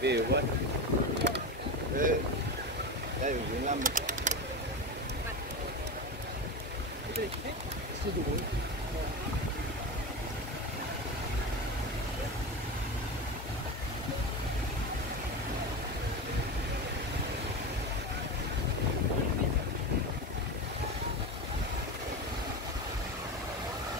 be. What?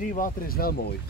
Zeewater is wel mooi.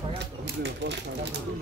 Pagato.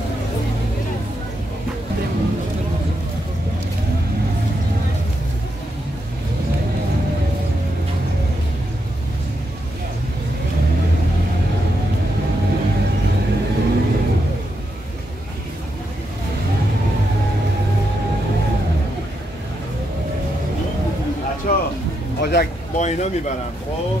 آجک با اینا می‌برم خب؟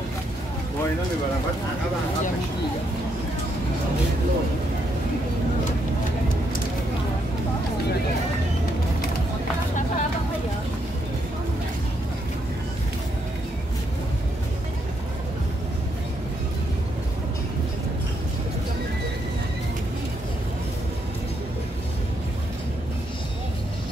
با اینا می‌برم باید عقب عقب بشید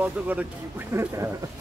also got a keep.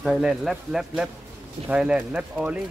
Thailand left left left Thailand left only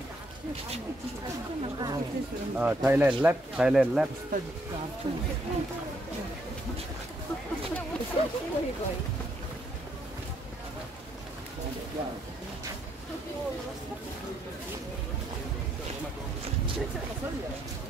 uh, Thailand left Thailand left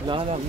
No, no, no.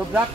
cướp rắc.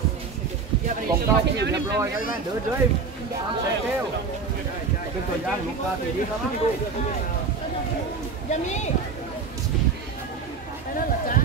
Còn tao khi nhập rồi cái mấy đứa dưới ăn sẽ kêu. Cái thời gian lúc ta thì đi. Lắm đi Jamie, đây là trái.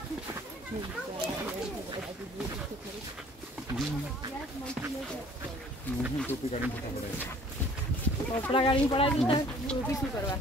ટોપી કાઢીને ફોટા પડાય કપડા ગાડી પડાવી દીધા ટોપી શું કરવા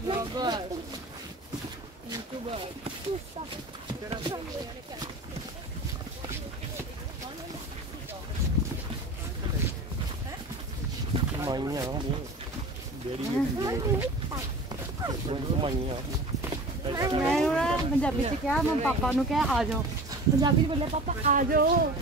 બ્લોગર યુટ્યુબર ਮੈਂ ਨਾ ਪੰਜਾਬੀ ਚ ਕਿਹਾ, ਮੈਂ ਪਾਪਾ ਨੂੰ ਕਿਹਾ, ਆ ਜਾਓ। ਪੰਜਾਬੀ ਚ ਬੋਲੇ ਪਾਪਾ, ਆ ਜਾਓ।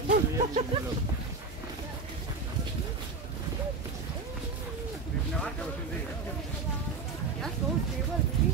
ਯਾ ਸੋ ਸਟੇਬਲ ਸੀ।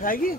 खाएगी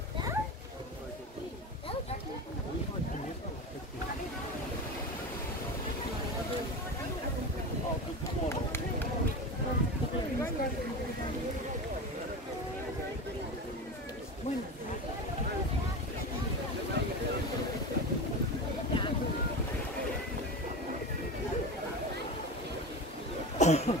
Oh.